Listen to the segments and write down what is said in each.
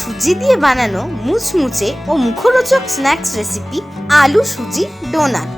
সুজি দিয়ে বানানো মুচমুচে ও মুখরোচক স্ন্যাক্স রেসিপি আলু, সুজি ডোনাট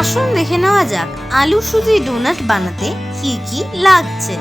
আসুন দেখে নেওয়া যাক, আলু, সুজি ডোনাট বানাতে কি কি লাগছে।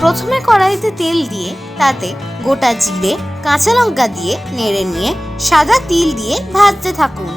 প্রথমে কড়াইতে তেল দিয়ে তাতে গোটা জিরে, কাঁচা লঙ্কা দিয়ে নেড়ে নিয়ে সাদা তিল দিয়ে ভাজতে থাকুন।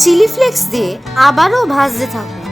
চিলি ফ্লেক্স দিয়ে আবারও ভাজতে থাকুন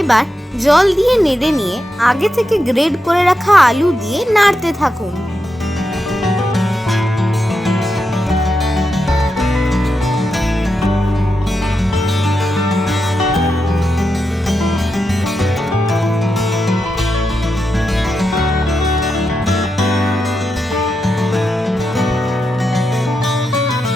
এবার জল দিয়ে নেড়ে নিয়ে আগে থেকে গ্রেড করে রাখা আলু দিয়ে নাড়তে থাকুন।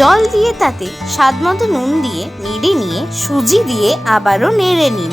জল দিয়ে তাতে স্বাদমতো নুন দিয়ে, নেড়ে নিয়ে, সুজি দিয়ে আবারও নেড়ে নিন।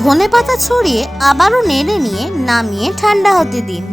ধনে পাতা ছড়িয়ে আবারও নেড়ে নিয়ে নামিয়ে ঠান্ডা হতে দিন।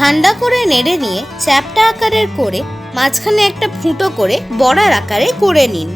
ঠান্ডা করে নেড়ে নিয়ে চ্যাপটা আকারের করে মাঝখানে একটা ফুটো করে বড়ার আকারে করে নিন।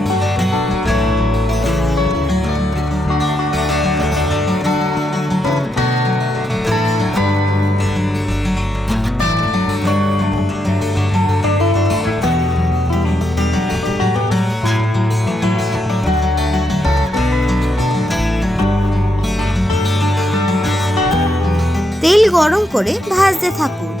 গরম করে ভাজতে থাকুন।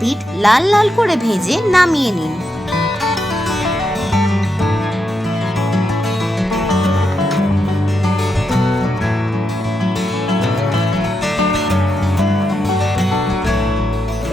পিঠ লাল লাল করে ভেজে নামিয়ে নিন।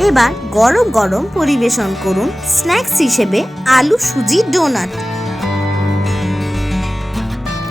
এবার গরম গরম পরিবেশন করুন স্ন্যাক্স হিসেবে আলু সুজি ডোনাট।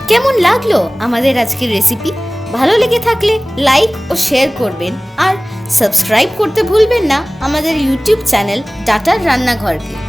কেমন লাগল আমাদের আজকের রেসিপি? ভালো লেগে থাকলে লাইক ও শেয়ার করবেন। আর সাবস্ক্রাইব করতে ভুলবেন না আমাদের ইউটিউব চ্যানেল ডাটার রান্নাঘরকে।